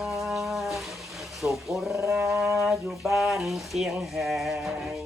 าสุบุราอยู่บ้านเชียงหาย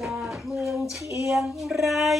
จากเมืองเชียงราย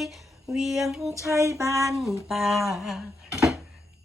เวียงชัยบ้านป่า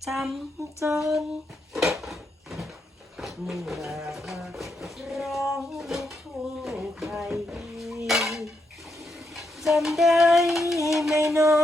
จำจนเหนื่อย ได้ไหมน้อ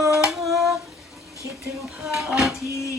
คิดถึงพ่อที่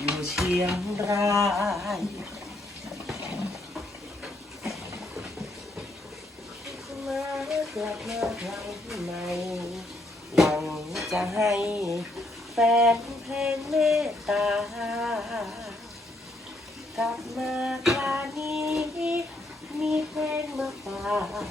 อยู่เชียงรายมากลับมาครั้งใหม่หวังจะให้แฟนเพลงเมตตากลับมาคราวนี้มีเพลงมาฝาก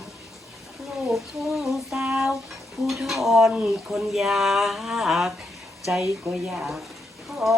ลูกทุ่งสาว ผู้ทอนคนยาก ใจก็อยากขอ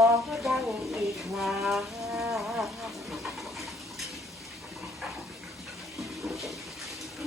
ดังอีกครา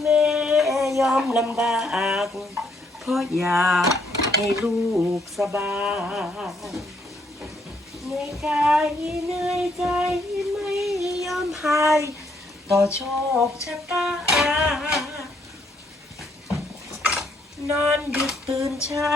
แม่ยอมลำบากเพราะอยากให้ลูกสบายเหนื่อยกายเหนื่อยใจไม่ยอมพายต่อโชคชะตา นอนดึกตื่นเช้า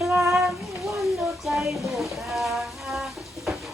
กลางวันเอาใจลูกตา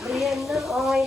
เรียนน้อย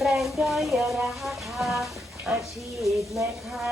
แรงด้อยราคาอาชีพแม่ค้า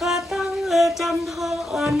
ก็ต้องจำทน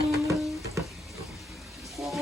สู้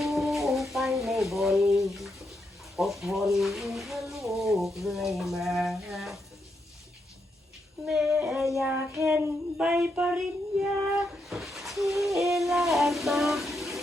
ไปในบนอดทนเพื่อลูกเรื่อยมา แม่อยากเห็นใบปริญญาที่ แลกมา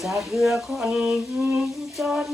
จากเรือคนจน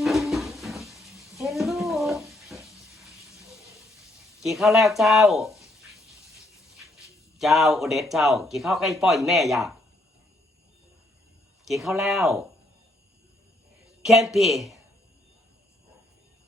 เห็นลูก กี่ข้าวแล้วเจ้า เจ้าโอเดสเจ้า กี่ข้าวใกล้ป้อยแม่อยากกี่ข้าวแล้วแคนปี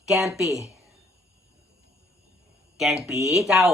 แกงปีแกงปีเจ้า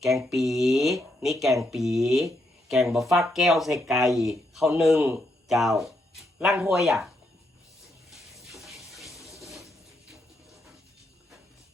แกงปี นี่แกงปี แกงบะฟักแก้วใส่ไก่ข้าวนึ่งเจ้าล่างถ้วยอะ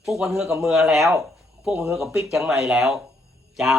พวกกันเฮือกับเมือแล้วพวกกันเฮือกับปิ๊กจังใหม่แล้ว เจ้า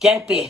แกงปี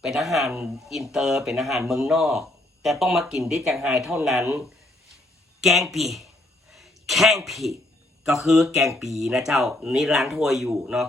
เป็นอาหารอินเตอร์เป็นอาหารเมืองนอก แต่ต้องมากินที่จังไฮเท่านั้น แกงปีแข้งผีก็คือแกงปีนะเจ้า นี่ร้านทัวร์อยู่เนาะ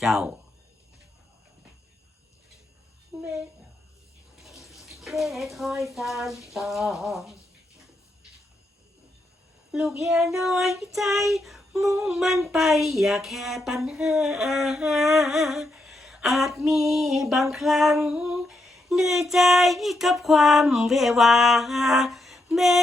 เจ้า แม่แม่คอยสานต่อ ลูกอย่าน้อยใจ มุ่งมันไปอย่าแค่ปัญหา อาจมีบางครั้ง เหนื่อยใจกับความเววา แม่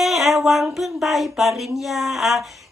หวังพึ่งใบปริญญา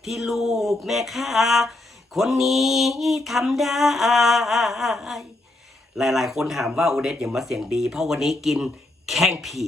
ที่ลูกแม่ค้า คนนี้ทำได้ หลายๆ คนถามว่าโอเดสอย่ามาเสียงดี เพราะวันนี้กินแข้งผี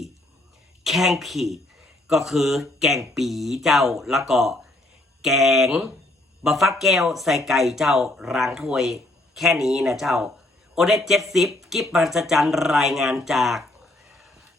แข้งผีก็คือแกงปีเจ้าแล้วก็ แกงบะฟักแก้วใส่ไก่เจ้ารางถ้วย แค่นี้นะเจ้า โอเดสเจ็ดสิบกิบมหัศจรรย์รายงานจาก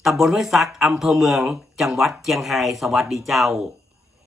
ตำบลห้วยซักอำเภอเมือง จังหวัดเชียงรายสวัสดีเจ้า